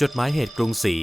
จดหมายเหตุกรุงศรี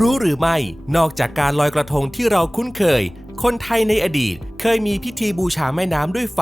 รู้หรือไม่ นอกจากการลอยกระทงที่เราคุ้นเคย คนไทยในอดีตเคยมีพิธีบูชาแม่น้ำด้วยไฟ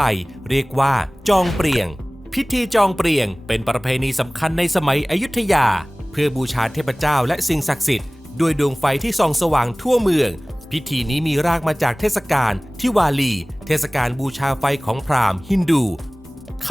เรียกว่า จองเปรียง พิธีจองเปรียง เป็นประเพณีสำคัญในสมัยอยุธยา เพื่อบูชาเทพเจ้าและสิ่งศักดิ์สิทธิ์ด้วยดวงไฟที่ส่องสว่างทั่วเมือง พิธีนี้มีรากมาจากเทศกาลทิวาลี เทศกาลบูชาไฟของพราหมณ์ฮินดู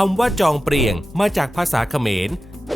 คำว่าจองเปรียงมาจากภาษาเขมร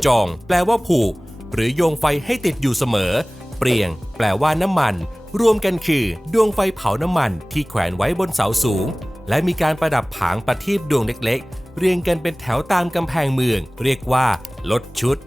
จอง แปลว่าผูก หรือโยงไฟให้ติดอยู่เสมอ เปรียง แปลว่าน้ำมัน รวมกันคือ ดวงไฟเผาน้ำมันที่แขวนไว้บนเสาสูง และมีการประดับผางประทีปดวงเล็กๆ เรียงกันเป็นแถวตามกำแพงเมือง เรียกว่า ลดชุด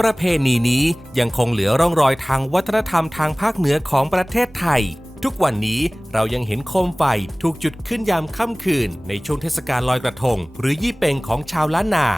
ประเพณีนี้ยังคงเหลือร่องรอยทางวัฒนธรรมทางภาคเหนือของประเทศไทย ทุกวันนี้เรายังเห็นโคมไฟถูกจุดขึ้นยามค่ำคืน ในช่วงเทศกาลลอยกระทง หรือยี่เปงของชาวล้านนา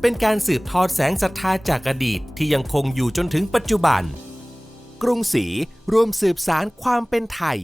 เป็นการสืบทอดแสงศรัทธาจากอดีตที่ยังคงอยู่จนถึงปัจจุบัน กรุงศรีร่วมสืบสารความเป็นไทย